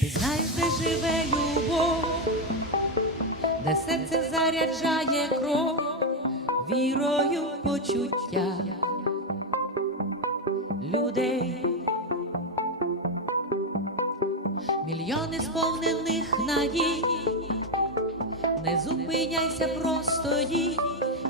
Ти знаєш, де живе любов, де серце заряджає кров, вірою почуття людей. Мільйони сповнених надій, не зупиняйся, просто їй,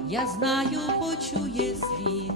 я знаю, почує світ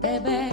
тебе,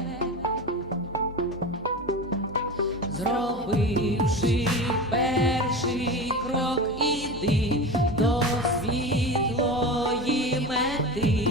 зробивши перший крок, іди до світлої мети.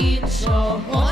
it's so hot.